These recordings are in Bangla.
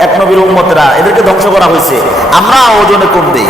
এক নবীর এদেরকে ধ্বংস করা হয়েছে। আমরা ওজনে কম দিই।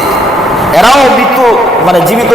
এরাও মৃত্যু মানে জীবিত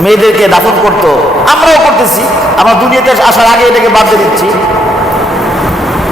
মেয়েদেরকে দাফন করতো। আমরাও করতেছি। আমরা দুনিয়াতে আসার আগে এটাকে বাদ দিচ্ছি।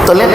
তাহলে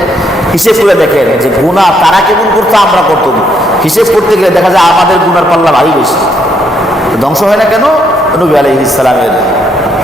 হিসেব করে দেখেন যে গুণা তারা কেমন করতো, আমরা করতাম। হিসেব করতে গেলে দেখা যায় আমাদের গুনার পাল্লা ভারী বেশি। ধ্বংস হয় না কেন? নবী আলাই ইসলামের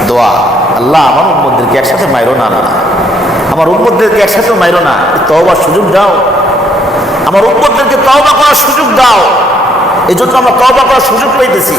দোয়া। আল্লাহ আমার উম্মদেরকে একসাথে মাইরো না না। আমার উম্মদেরকে একসাথে মাইরো না তওবার সুযোগ দাও আমার উম্মদেরকে তওবা করার সুযোগ দাও এই জন্য আমরা তওবা করার সুযোগ পাইতেছি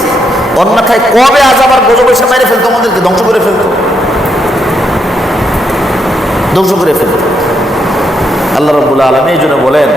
অন্যথায় কবে আজ আবার গজব এসে মেরে ফেলতো আমাদেরকে ধ্বংস করে ফেলতো ধ্বংস করে ফেলতো আল্লাহ রব্বুল আলমী এই জন্য বলেন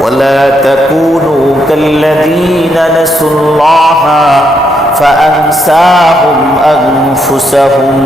ولا تكونوا كالذين نسوا الله فأنساهم أنفسهم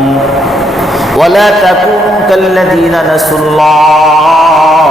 ওয়ালা তাকুন কাল্লাযীনা নাসুল্লাহ।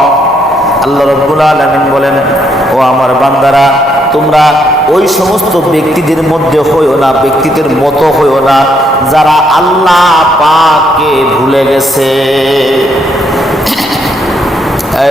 আল্লাহ রাব্বুল আলামিন বলেন, ও আমার বান্দারা, তোমরা ওই সমস্ত ব্যক্তিদের মধ্যে হইও না, ব্যক্তিদের মতো হইও না, যারা আল্লাহ পাককে ভুলে গেছে।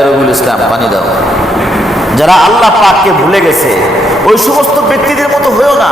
রবিউল ইসলাম, পানি দাও। যারা আল্লাহ পাককে ভুলে গেছে, ওই সমস্ত ব্যক্তিদের মতো হইও না,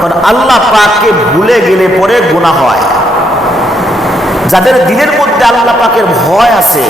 কারণ আল্লাহ পাককে ভুলে গেলে পরে গুণা হয়। যাদের দিলের মধ্যে আল্লাহ পাকের ভয় আছে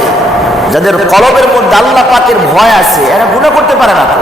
যাদের কলবের মধ্যে আল্লাহ পাকের ভয় আছে এরা গুণা করতে পারে না তো।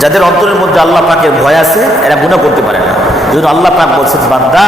যাদের অন্তরের মধ্যে আল্লাহ পাকের ভয় আছে এরা গুণা করতে পারে না। যদি আল্লাহ পাক বলছেন বান্দা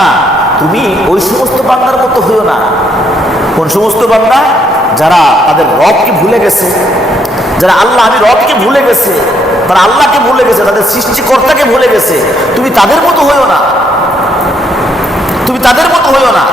তুমি ওই সমস্ত বান্দার মতো হইও না। কোন সমস্ত বান্দা? যারা তাদের রবকে ভুলে গেছে, যারা আল্লাহ আমি রবকে ভুলে গেছে, তারা আল্লাহকে ভুলে গেছে, তাদের সৃষ্টিকর্তাকে ভুলে গেছে, তুমি তাদের মতো হইও না। তুমি তাদের মতো হইও না।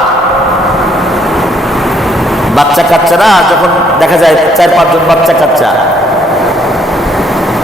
বাচ্চা কাচ্চারা যখন দেখা যায় চার, পাঁচজন বাচ্চা কাচ্চা,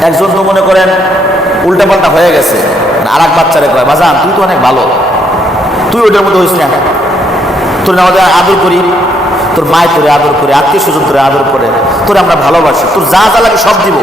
একজন তো মনে করেন উল্টাপাল্টা হয়ে গেছে আর এক বাচ্চারে কয়, বাজান, তুই তো অনেক ভালো। তুই ওটার মতো হইস না। তোর না আদর করি, তোর মায় তোরে আদর করে, আত্মীয় স্বজন তোরে আদর করে, তোরে আমরা ভালোবাসি, তোর যা যা লাগে সব দিব।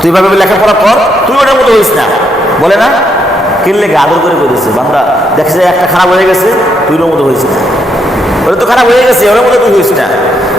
তুই ভাবে লেখাপড়া কর, তুই ওটার মতো হইস না। বলে না? কেন লেগে আদর করে করেছে দেখে যে একটা খারাপ হয়ে গেছে, তুই ওর মতো হয়েছে ওরা তো খারাপ হয়ে গেছে ওর মতো তুই হয়েছিস না।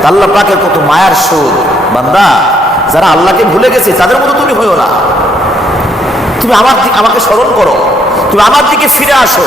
আল্লাহ পাকের কত মায়ার সুর। বান্দা, যারা আল্লাহকে ভুলে গেছে, তাদের মতো তুমি হইও না। তুমি আমার আমাকে স্মরণ করো। তুমি আমার দিকে ফিরে আসো।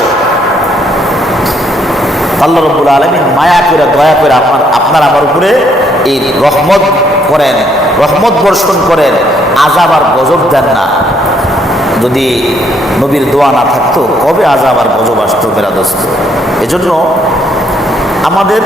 আল্লাহ রব্বুল আলমিন মায়া করে, দয়া করে আপনার আপনার আমার উপরে এই রহমত করেন, রহমত বর্ষণ করেন, আজাব আর গজব দেন না। যদি নবীর দোয়া না থাকতো, কবে আজাব আর গজব আসতো বেরাদস্ত? এজন্য আমাদের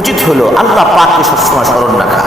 উচিত হলো আল্লাহ পাককে সবসময় স্মরণ রাখা।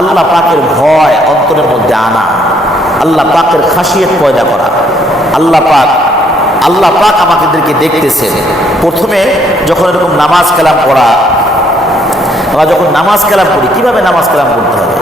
আল্লাহ পাকের ভয় অন্তরের মধ্যে আনা। আল্লাহ পাকের খাসিয়ত পয়দা করা। আল্লাহ পাক আল্লাহ পাক আমাদেরকে দেখতেছেন। প্রথমে যখন এরকম নামাজ কালাম পড়া, আমরা যখন নামাজ কালাম পড়ি, কীভাবে নামাজ কালাম করতে হবে?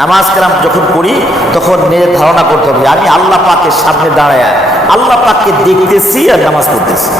নামাজ কালাম যখন পড়ি, তখন নিজের ধারণা করতে হবে আমি আল্লাহ পাকের সামনে দাঁড়ায়, আল্লাহ পাককে দেখতেছি আর নামাজ পড়তেছি।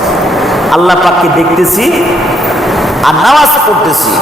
আল্লাহ পাককে দেখতেছি আর নামাজ পড়তেছি।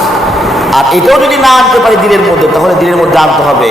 আর এটাও যদি না আনতে পারি দিনের মধ্যে, তাহলে দিনের মধ্যে আনতে হবে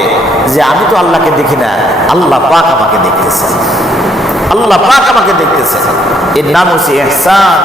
যে আমি তো আল্লাহকে দেখি না, আল্লাহ পাক আমাকে দেখতেছে। আল্লাহ পাক আমাকে দেখতেছে। এর নাম হচ্ছে এহসান।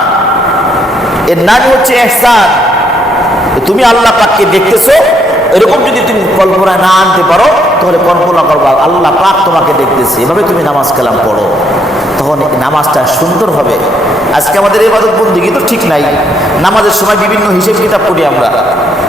এর নাম হচ্ছে এহসান। তুমি আল্লাহ পাককে দেখতেছো, এরকম যদি তুমি কল্পনায় না আনতে পারো, তাহলে কল্পনা করবা আল্লাহ পাক তোমাকে দেখতেছে। এভাবে তুমি নামাজ কালাম পড়ো। তখন নামাজটা সুন্দর হবে। আজকে আমাদের এই বাদক বন্দি কিন্তু ঠিক নাই। নামাজের সময় বিভিন্ন হিসেব কিতাব করি আমরা।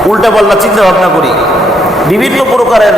উল্টা পাল্লা চিন্তা ভাবনা করি। বিভিন্ন প্রকারের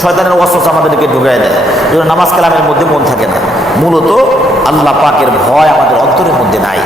শয়তানের অস্ত্র আমাদেরকে ঢুকায় দেয়। নামাজ কালামের মধ্যে মন থাকে না। মূলত আল্লাহ পাকের ভয় আমাদের অন্তরের মধ্যে নাই।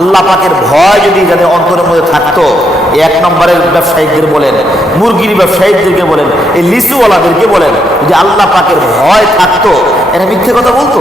আল্লাহ পাকের ভয় যদি যাদের অন্তরের মধ্যে থাকতো, এক নম্বরের ব্যবসায়িকদের বলেন, মুরগির ব্যবসায়িকদেরকে বলেন, এই লিচুওয়ালাদেরকে বলেন, যদি আল্লাহ পাকের ভয় থাকতো, এরা মিথ্যে কথা বলতো।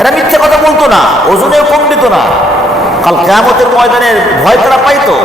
এরা মিথ্যে কথা বলতো না, ওজনেও কম দিত না। কাল কেয়ামতের ময়দানের ভয় তারা পাইতো,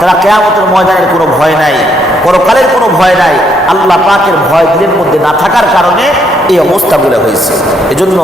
তারা কেয়ামতের ময়দানের কোনো ভয় নাই, পরকালের কোনো ভয় নাই আল্লাহ পাকের ভয় দিলের মধ্যে না থাকার কারণে এই অবস্থাগুলো হয়েছে। এজন্য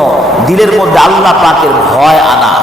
দিলের মধ্যে আল্লাহ পাকের ভয় আনা।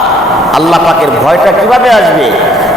আল্লাহ পাকের ভয়টা কীভাবে আসবে?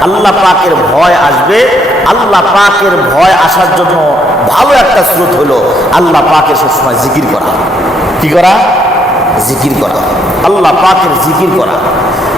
আল্লাহ পাকের ভয় আসবে। আল্লাহ পাকের ভয় আসার জন্য ভালো একটা স্রোত হলো আল্লাহ পাকের সবসময় জিকির করা। কি করা? জিকির করা। আল্লাহ পাকের জিকির করা।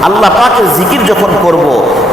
আল্লাহ পাকের জিকির যখন করব,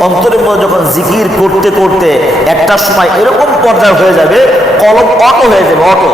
অন্তরের মধ্যে যখন জিকির করতে করতে একটা সময় এরকম পর্যায়ে হয়ে যাবে, কলম অটো হয়ে যাবে, অটো।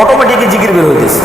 অটোমেটিকই জিকির বের হইতেছে।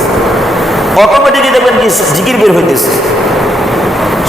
অটোমেটিকই দেখবেন কি জিকির বের হইতেছে।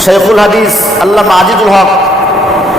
শেখুল হাদিস আল্লাহ আজিজুল হক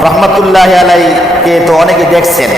রহমতুল্লাহ আলাইকে তো অনেকে দেখছেন।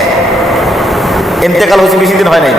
ইন্তেকাল হয়েছে, বেশি দিন হয় নাই।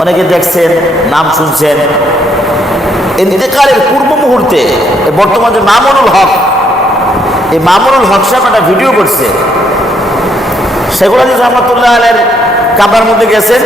অনেকে দেখছেন, নাম শুনছেন। ইন্তেকালের পূর্ব মুহূর্তে বর্তমান যে মামুনুল হক, এই মামুনুল হক সাহেব একটা ভিডিও করছে। শেখুল হাদিস রহমতুল্লাহ আলের কাবার মধ্যে গেছেন।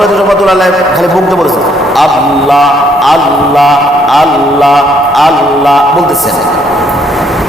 হাদিস রহমতুল্লাহ আলাই খালি বলতে বলেছেন আল্লাহ আল্লাহ আল্লাহ আল্লাহ বলতেছেন।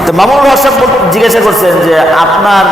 তো মামুনুল হক সাহেব জিজ্ঞাসা করছেন যে, আপনার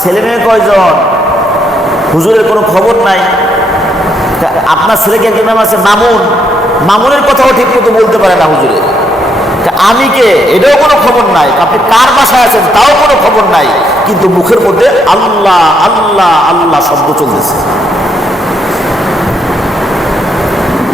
ছেলে মেয়ে কয়জন? হুজুরের কোনো খবর নাই? আপনার ছেলেকে একজন নাম আছে মামুন। মামুনের কথাও ঠিক মতো বলতে পারে না হুজুরে। আমি কে? এটাও কোনো খবর নাই। আপনি কার বাসায় আছেন তাও কোনো খবর নাই। কিন্তু মুখের মধ্যে আল্লাহ আল্লাহ আল্লাহ শব্দ চলতেছে।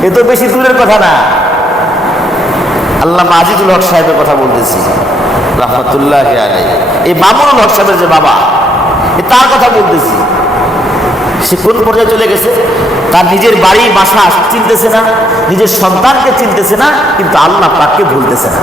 এ তো বেশি দূরের কথা না। আল্লাহ মাজিদুল হক সাহেবের কথা বলতেছি। রহমতুল্লাহ এই মামুনুল হক সাহেবের যে বাবা তার কথা বলতেছি। সে কোন পর্যায়ে চলে গেছে? তার নিজের বাড়ি বাসা চিনতেছে না, নিজের সন্তানকে চিনতেছে না, কিন্তু আল্লাহ পাককে ভুলতেছে না।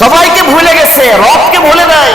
সবাইকে ভুলে গেছে, রবকে ভুলে নাই।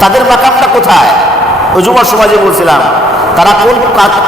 তাদের মাকামটা কোথায়? ওই যুবর সমাজে বলছিলাম, তারা কোন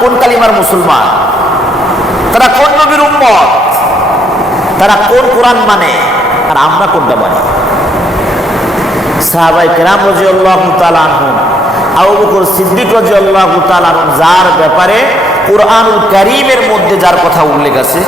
কোন কালিমার মুসলমান? তারা কোন নবীর উম্মত? তারা কোন কোরআন মানে? আর আমরা কোনটা মানি? সাহাবাই কেরাম রাজি আল্লাহ তালাহুম আবু বকর সিদ্দিক রাজিয়াল্লাহু আল্লাহ যার ব্যাপারে কোরআনুল কারীমের মধ্যে যার কথা উল্লেখ আছে।